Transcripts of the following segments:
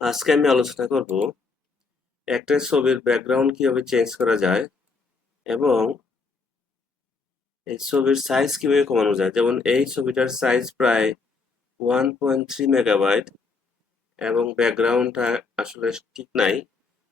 আজকে আমি আলোচনা করব একটা ছবির ব্যাকগ্রাউন্ড কীভাবে চেঞ্জ করা যায় এবং এই ছবির সাইজ কীভাবে কমানো যায়। যেমন এই ছবিটার সাইজ প্রায় ওয়ান পয়েন্ট থ্রি মেগাবাইট এবং ব্যাকগ্রাউন্ডটা আসলে ঠিক নাই।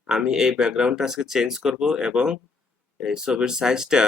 আমি এই ব্যাকগ্রাউন্ডটা আজকে চেঞ্জ করব এবং এই ছবির সাইজটা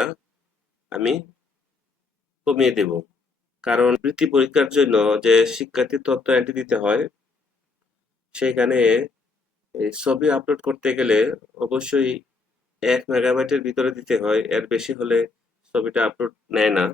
আমি কমিয়ে দেব। কারণ বৃত্তি পরীক্ষার জন্য যে শিক্ষার্থীর তথ্য এন্ট্রি দিতে হয় সেখানে ছবি আপলোড করতে গেলে অবশ্যই এক মেগাবাইটের ভিতরে দিতে হয়। এর বেশি হলে ছবিটা আপলোড নেয় না।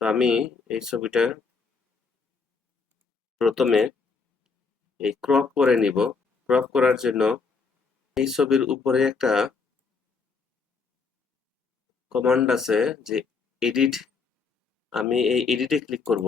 তো আমি এই ছবিটা প্রথমে এই ক্রপ করে নিব। ক্রপ করার জন্য এই ছবির উপরে একটা কমান্ড আছে যে এডিট আমি এই এডিটে ক্লিক করব।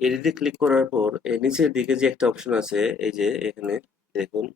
এডিটে ক্লিক করার পর এই নিচের দিকে যে একটা অপশন আছে, এই যে এখানে দেখুন,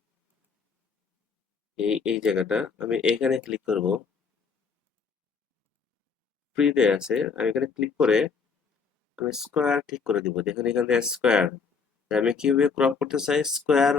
এই এই জায়গাটা আমি এখানে ক্লিক করব। ফ্রিতে আছে, আমি এখানে ক্লিক করে আমি স্কোয়ার ঠিক করে দিব। দেখুন এখান স্কোয়ার আমি কীভাবে ক্রপ করতে চাই? স্কোয়ার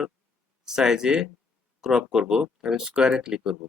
সাইজে ক্রপ করব, আমি স্কোয়ারে ক্লিক করব।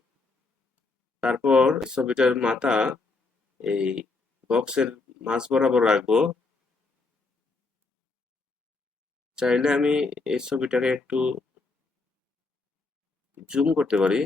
তারপর ছবিটার মাথা এই বক্সের মাঝ বরাবর রাখব। চাইলে আমি এই ছবিটাকে একটু জুম করতে পারি।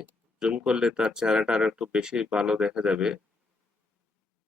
জুম করলে তার চেহারাটা আরও একটু বেশি ভালো দেখা যাবে।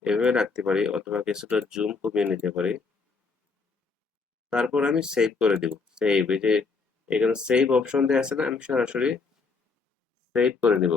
এভাবে রাখতে পারি, অথবা কিছুটা জুম কমিয়ে নিতে পারি। তারপর আমি সেভ করে দিব। সেভ এই যে এখানে সেভ অপশন দেওয়া আছে না, আমি সরাসরি সেভ করে দেব।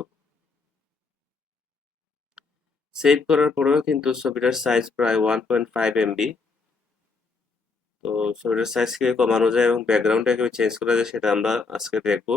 সেভ করার পরেও কিন্তু ছবিটার সাইজ প্রায় ওয়ান পয়েন্ট ফাইভ এমবি তো শরীরের সাইজ কীভাবে কমানো যায় এবং ব্যাকগ্রাউন্ডটা কীভাবে চেঞ্জ করা যায়, সেটা আমরা আজকে দেখব।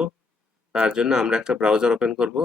তার জন্য আমরা একটা ব্রাউজার ওপেন করব।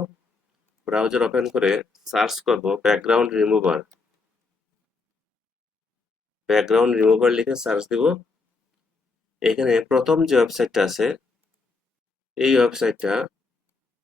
ব্রাউজার ওপেন করে সার্চ করব ব্যাকগ্রাউন্ড রিমুভার ব্যাকগ্রাউন্ড রিমুভার লিখে সার্চ দিব। এখানে প্রথম যে ওয়েবসাইটটা আছে, এই ওয়েবসাইটটা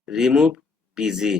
রিমুভ বিজি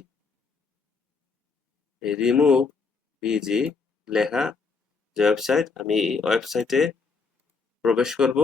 এই রিমুভ বিজি লেখা যে ওয়েবসাইট আমি ওয়েবসাইটে প্রবেশ করব।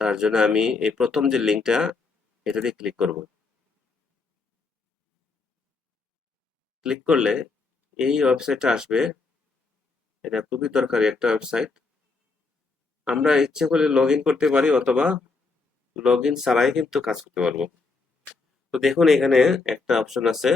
তার জন্য আমি এই প্রথম যে লিঙ্কটা, এটাতে ক্লিক করব। ক্লিক করলে এই ওয়েবসাইটটা আসবে। এটা খুবই দরকারি একটা ওয়েবসাইট আমরা ইচ্ছে করলে লগ করতে পারি অথবা লগ ইন ছাড়াই কিন্তু কাজ করতে পারব। তো দেখুন, এখানে একটা অপশন আছে।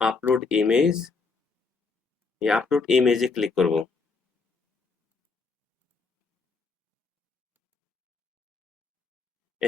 আপলোড ইমেজ এই আপলোড ইমেজে ক্লিক করব।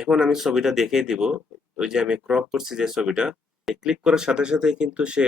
এখন আমি ছবিটা দেখিয়ে দিব। ওই যে আমি ক্রপ করছি যে ছবিটা ক্লিক করার সাথে সাথে কিন্তু সে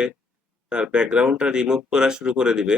তার ব্যাকগ্রাউন্ডটা রিমুভ করা শুরু করে দিবে।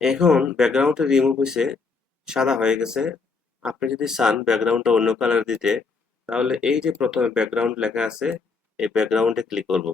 এখন ব্যাকগ্রাউন্ডটা রিমুভ হয়েছে সাদা হয়ে গেছে। আপনি যদি চান ব্যাকগ্রাউন্ডটা অন্য কালার দিতে, তাহলে এই যে প্রথমে ব্যাকগ্রাউন্ড লেখা আছে, এই ব্যাকগ্রাউন্ডে ক্লিক করব।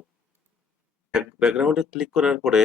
ব্যাকগ্রাউন্ডে ক্লিক করার পরে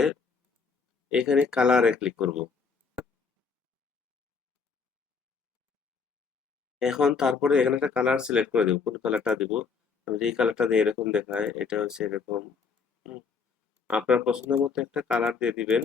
এখানে কালারে ক্লিক করব। এখন তারপরে এখানে একটা কালার সিলেক্ট করে দেবো। কোন কালারটা দিব? আমি যে কালারটা দিয়ে এরকম দেখায় এটা হচ্ছে এরকম আপনার পছন্দ মতো একটা কালার দিয়ে দিবেন।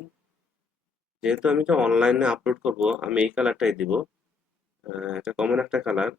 যেহেতু আমি এটা অনলাইনে আপলোড করব, আমি এই কালারটাই দিব। এটা কমন একটা কালার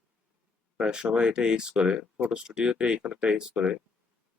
প্রায় সবাই এটা ইউজ করে। ফটো স্টুডিওতে এই কালারটা ইউজ করে।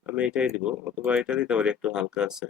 আমি এটাই দিব। অথবা এটা দিতে পারি, একটু হালকা আছে।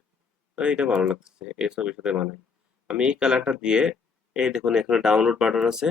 তো এটা ভালো লাগছে এই ছবির সাথে মানে। আমি এই কালারটা দিয়ে, এই দেখুন, এখানে ডাউনলোড বাটন আছে।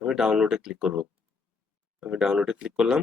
আমি ডাউনলোডে ক্লিক করব। আমি ডাউনলোডে ক্লিক করলাম।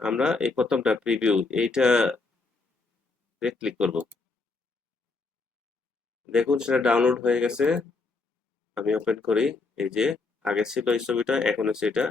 আমরা এই প্রথমটা প্রিভিউ এইটা ক্লিক করব। দেখুন, সেটা ডাউনলোড হয়ে গেছে। আমি ওপেন করি। এই যে, আগে ছিল এই ছবিটা, এখন হচ্ছে এটা।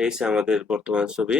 এই যে আমাদের বর্তমান ছবি,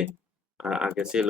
আর আগে ছিল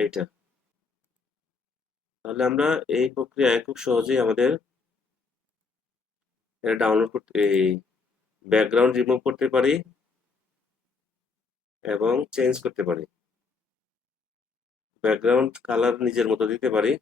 এইটা। তাহলে আমরা এই প্রক্রিয়ায় খুব সহজেই আমাদের এটা ডাউনলোড করতে ব্যাকগ্রাউন্ড রিমুভ করতে পারি এবং চেঞ্জ করতে পারি। ব্যাকগ্রাউন্ড কালার নিজের মতো দিতে পারি।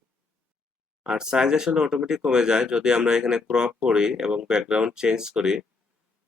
আর সাইজ আসলে অটোমেটিক কমে যায় যদি আমরা এখানে ক্রপ করি এবং ব্যাকগ্রাউন্ড চেঞ্জ করি,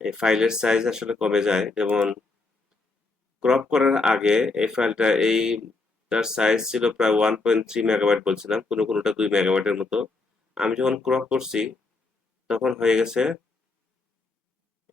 এই ফাইলের সাইজ আসলে কমে যায়। যেমন ক্রপ করার আগে এই ফাইলটা এই তার সাইজ ছিল প্রায় ওয়ান পয়েন্ট থ্রি মেগাবাইট বলছিলাম, কোনো কোনোটা দুই মেগাবাইটের মতো। আমি যখন ক্রপ করছি তখন হয়ে গেছে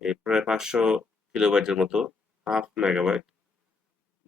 এই প্রায় পাঁচশো কিলোবাইটের মতো, হাফ মেগাবাইট।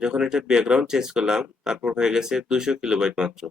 যখন এটা ব্যাকগ্রাউন্ড চেঞ্জ করলাম, তারপর হয়ে গেছে দুইশো কিলোবাইট মাত্র।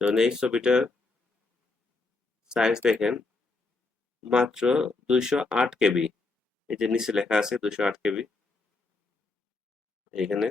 যখন এই ছবিটার সাইজ দেখেন, মাত্র দুইশো আট কেবি। এই যে নিচে লেখা আছে দুইশো আট কেবি। এখানে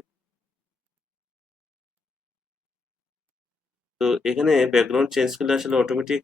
তো এখানে ব্যাকগ্রাউন্ড চেঞ্জ করলে আসলে অটোমেটিক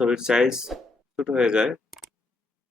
ছবির সাইজ ছোট হয়ে যায়,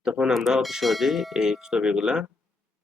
তখন আমরা অতি সহজেই এই ছবিগুলা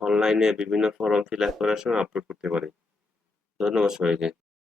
অনলাইনে বিভিন্ন ফর্ম ফিল আপ করার সময় আপলোড করতে পারি। ধন্যবাদ সবাইকে।